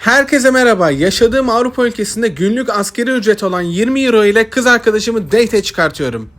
Herkese merhaba. Yaşadığım Avrupa ülkesinde günlük askeri ücret olan 20 euro ile kız arkadaşımı date'e çıkartıyorum.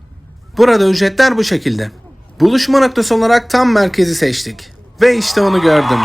Burada ücretler bu şekilde. Buluşma noktası olarak tam merkezi seçtik. Ve işte onu gördüm.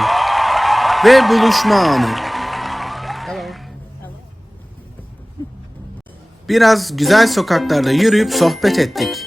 Ve buluşma anı. Biraz güzel sokaklarda yürüyüp sohbet ettik.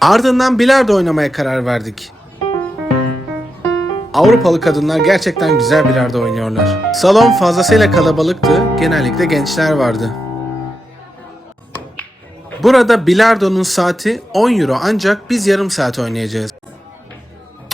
Ardından bilardo oynamaya karar verdik. Avrupalı kadınlar gerçekten güzel bilardo oynuyorlar. Salon fazlasıyla kalabalıktı, genellikle gençler vardı. Burada bilardonun saati 10 euro ancak biz yarım saat oynayacağız.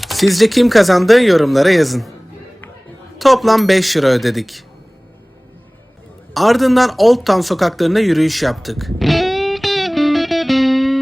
Sizce kim kazandı yorumlara yazın. Toplam 5 euro ödedik. Ardından Old Town sokaklarında yürüyüş yaptık.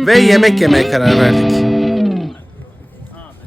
Ve yemek yemeye karar verdik.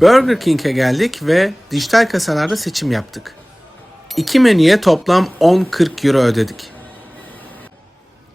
Burger King'e geldik ve dijital kasalarda seçim yaptık. İki menüye toplam 10-40 euro ödedik.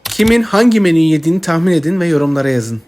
Kimin hangi menüyü yediğini tahmin edin ve yorumlara yazın.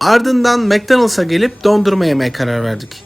Ardından McDonald's'a gelip dondurma yemeye karar verdik.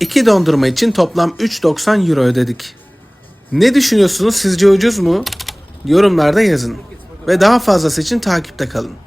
İki dondurma için toplam 3.90 euro ödedik. Ne düşünüyorsunuz? Sizce ucuz mu? Yorumlarda yazın. Ve daha fazlası için takipte kalın.